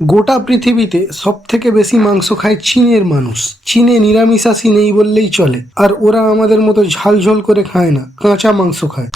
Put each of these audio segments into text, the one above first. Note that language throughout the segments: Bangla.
গোটা পৃথিবীতে সব থেকে বেশি মাংস খায় চীনের মানুষ। চীনে নিরামিষাশী নেই বললেই চলে, আর ওরা আমাদের মতো ঝাল ঝোল করে খায় না, কাঁচা মাংস খায়।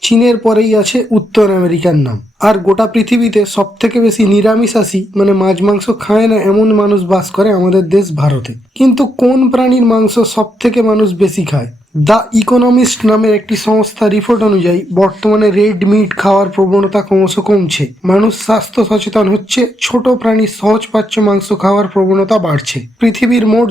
চীনের পরেই আছে উত্তর আমেরিকার নাম। আর গোটা পৃথিবীতে সব থেকে বেশি নিরামিষাশী মানে মাছ মাংস খায় না এমন মানুষ বাস করে আমাদের দেশ ভারতে। কিন্তু কোন প্রাণীর মাংস সব থেকে মানুষ বেশি খায়? দ্য ইকোনমিস্ট নামের একটি সংস্থা রিপোর্ট অনুযায়ী, বর্তমানে রেড মিট খাওয়ার প্রবণতা ক্রমশ কমছে। মানুষ স্বাস্থ্য সচেতন হচ্ছে, ছোট প্রাণীর সহজপাচ্য মাংস খাওয়ার প্রবণতা বাড়ছে। পৃথিবীর মোট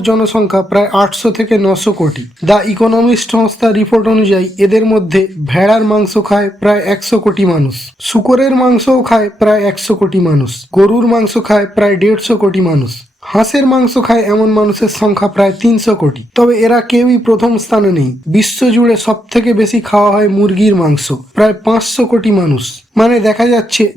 জনসংখ্যা প্রায় আটশো থেকে নশো কোটি। দ্য ইকোনমিস্ট সংস্থার রিপোর্ট অনুযায়ী, এদের মধ্যে ভেড়ার মাংস খায় প্রায় একশো কোটি মানুষ। শুকরের মাংসও খায় প্রায় একশো কোটি মানুষ। গরুর মাংস খায় প্রায় দেড়শো কোটি মানুষ। হাঁসের মাংস খায় এমন মানুষের সংখ্যা প্রায় তিনশো কোটি। তবে এরা কেউই প্রথম স্থানে নেই। বিশ্বজুড়ে সব থেকে বেশি খাওয়া হয় মুরগির মাংস, প্রায় পাঁচশো কোটি মানুষ। মানে দেখা যাচ্ছে,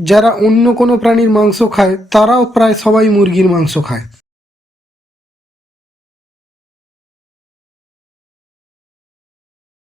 যারা অন্য কোনো প্রাণীর মাংস খায়, তারাও প্রায় সবাই মুরগির মাংস খায়।